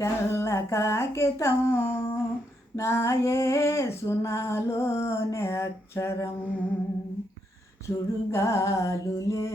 తెల్ల కాకితం నాయే సునాలోనే అక్షరం. సుడుగాలులే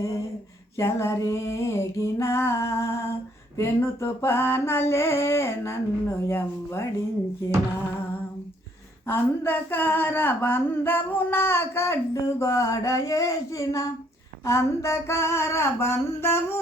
చెలరేగిన పెను తుపానలే నన్ను ఎంబడించిన. అంధకార బంధమున కడ్డుగోడ వేసిన అంధకార బంధము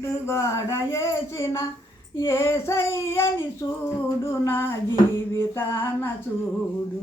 కడ్డుగోడ వేసిన ఏసయ్యని చూడు నా జీవితాన చూడు.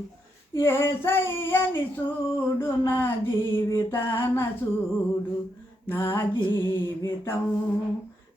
ఏసయ్యని చూడు నా జీవితాన చూడు. నా జీవితం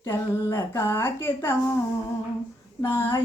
తెల్ల కాకితం. నా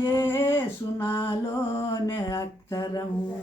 సునాలోనే అక్షరం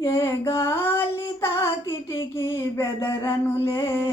ఏ గాలి తాకిటికి బెదరనులే.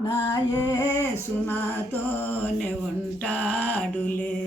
నా సునాతోనే ఉంటాడులే.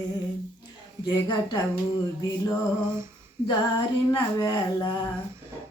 జగట ఊదిలో జారిన వేళ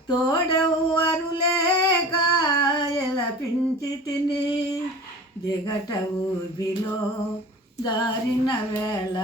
తోడెవ్వరు లేక ఎలపించి తిని. జగట ఊబిలో దారిన వేళ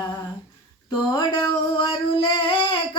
తోడెవ్వరు లేక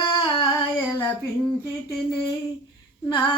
ఎలపించి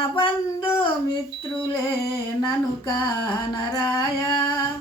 బంధు మిత్రులే నను కానరాయా.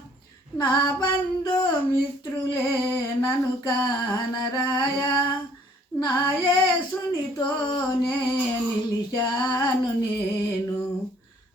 నా బంధు మిత్రులే నను కానరాయా. నా యేసునితోనే నిలిచాను నేను.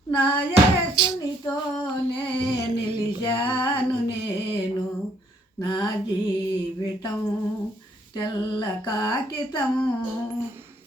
నా యేసునితోనే నిలిచాను నేను. నా జీవితం తెల్ల కాకితం.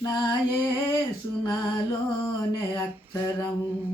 నా యేసునాలోనే అక్షరం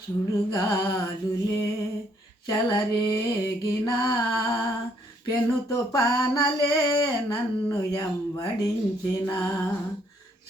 సుడుగాలులే చలరేగినా. పెనుతో పానలే నన్ను ఎంబడించిన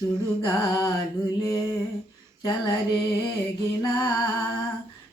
సుడుగాలులే చలరేగినా.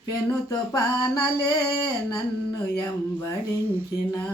పెనుతో పానలే నన్ను ఎంబడించిన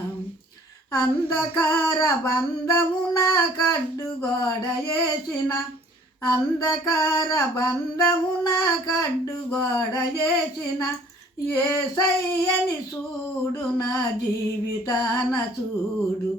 అంధకార బంధమున కడ్డుగోడ చేసిన. అంధకార బంధమున కడ్డుగోడ చేసిన. ఏ సయ్యని చూడు నా జీవితాన చూడు.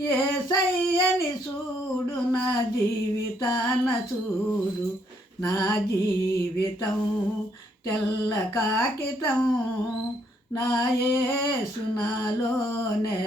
ఏ సయ్యని చూడు నా జీవితాన చూడు. నా జీవితం తెల్ల కాకితం. నాయేసునాలోనే సునాలోనే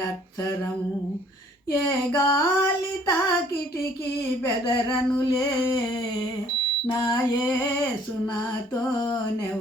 ఏ గాలి తాకిటికి బెదరనులే నాయేసునాతోనే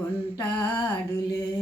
ఉంటాడులే